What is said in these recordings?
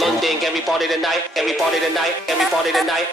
London, everybody tonight, everybody tonight, everybody tonight.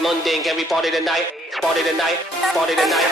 London, everybody tonight, party tonight, party tonight.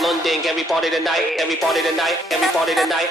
London, everybody tonight, everybody tonight, everybody tonight.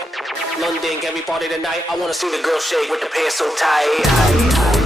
London, everybody tonight. I wanna see the girl shake with the pants so tight.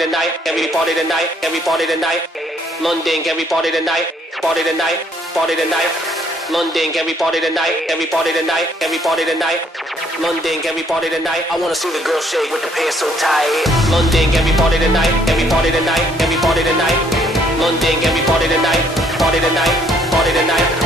Tonight, everybody tonight, everybody tonight. London, everybody tonight, party tonight, party tonight. London, everybody tonight, everybody tonight, everybody tonight. London, everybody tonight. I wanna see the girl shake with the pants so tight. London, everybody tonight, everybody tonight, everybody tonight. London, everybody tonight, party tonight, party tonight.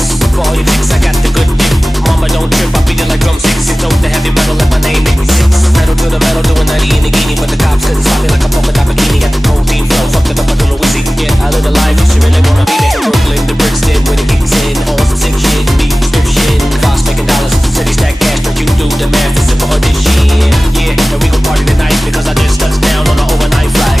And we gon' party tonight because I just touched down on an overnight flight.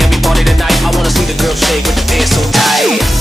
Everybody tonight. I wanna see the girl shake with the pants so tight.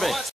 Watch me.